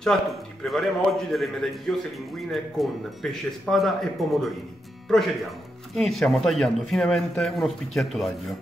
Ciao a tutti, prepariamo oggi delle meravigliose linguine con pesce spada e pomodorini. Procediamo. Iniziamo tagliando finemente uno spicchietto d'aglio.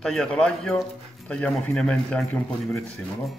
Tagliato l'aglio, tagliamo finemente anche un po' di prezzemolo.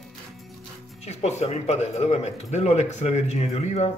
Ci spostiamo in padella dove metto dell'olio extravergine di oliva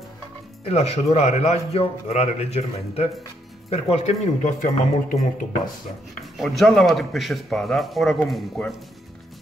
e lascio dorare l'aglio, dorare leggermente, per qualche minuto a fiamma molto molto bassa. Ho già lavato il pesce spada, ora comunque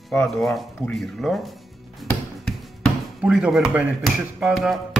vado a pulirlo Pulito per bene il pesce spada,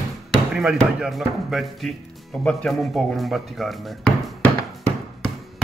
prima di tagliarlo a cubetti lo battiamo un po' con un batticarne.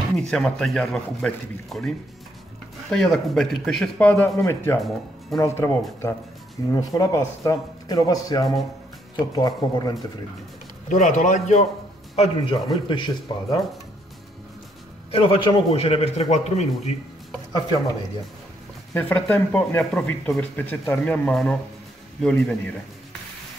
Iniziamo a tagliarlo a cubetti piccoli. Tagliato a cubetti il pesce spada lo mettiamo un'altra volta in uno scolapasta e lo passiamo sotto acqua corrente fredda. Dorato l'aglio aggiungiamo il pesce spada e lo facciamo cuocere per 3-4 minuti a fiamma media. Nel frattempo ne approfitto per spezzettarmi a mano le olive nere.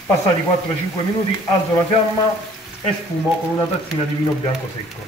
Passati 4-5 minuti alzo la fiamma e sfumo con una tazzina di vino bianco secco.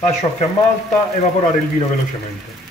Lascio a fiamma alta evaporare il vino velocemente.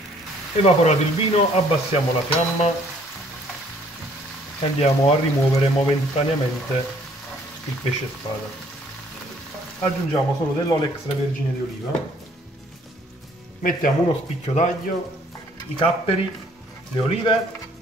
Evaporato il vino abbassiamo la fiamma e andiamo a rimuovere momentaneamente il pesce spada. Aggiungiamo solo dell'olio extravergine di oliva. Mettiamo uno spicchio d'aglio, i capperi, le olive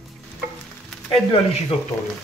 e due alici sott'olio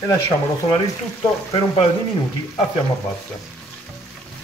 e lasciamo rosolare il tutto per un paio di minuti a fiamma bassa.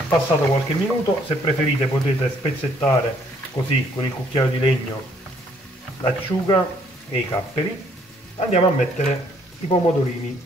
Passato qualche minuto, se preferite potete spezzettare così con il cucchiaio di legno l'acciuga e i capperi. Andiamo a mettere i pomodorini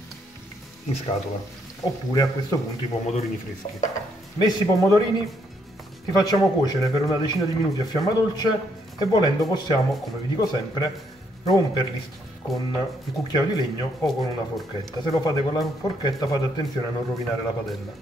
in scatola oppure a questo punto i pomodorini freschi. Messi i pomodorini li facciamo cuocere per una decina di minuti a fiamma dolce e volendo possiamo, come vi dico sempre, romperli con un cucchiaio di legno o con una forchetta. Se lo fate con la forchetta fate attenzione a non rovinare la padella.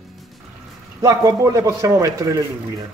L'acqua bolle possiamo mettere le linguine.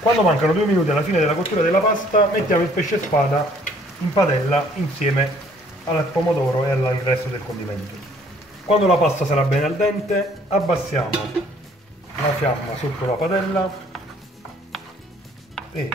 Quando mancano due minuti alla fine della cottura della pasta mettiamo il pesce spada in padella insieme al pomodoro e al resto del condimento. Quando la pasta sarà bene al dente abbassiamo la fiamma sotto la padella e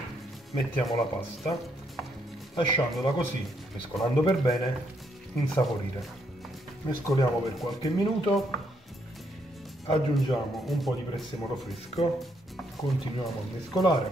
mettiamo la pasta lasciandola così, mescolando per bene, insaporire. Mescoliamo per qualche minuto, aggiungiamo un po' di prezzemolo fresco, continuiamo a mescolare.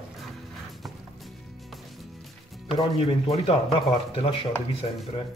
Per ogni eventualità da parte lasciatevi sempre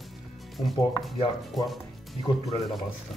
un po' di acqua di cottura della pasta.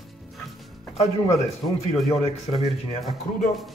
Aggiungo adesso un filo di olio extravergine a crudo,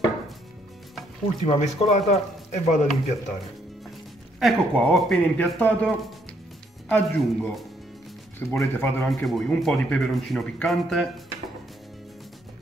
ultima mescolata e vado ad impiattare. Ecco qua, ho appena impiattato, aggiungo, se volete fatelo anche voi, un po' di peperoncino piccante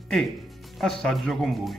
e assaggio con voi.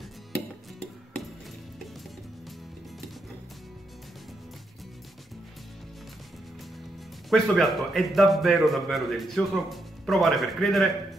Questo piatto è davvero davvero delizioso, provare per credere,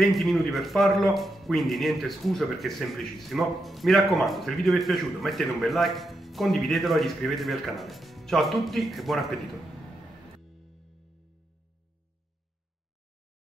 20 minuti per farlo, quindi niente scuse perché è semplicissimo. Mi raccomando, se il video vi è piaciuto mettete un bel like, condividetelo e iscrivetevi al canale. Ciao a tutti e buon appetito!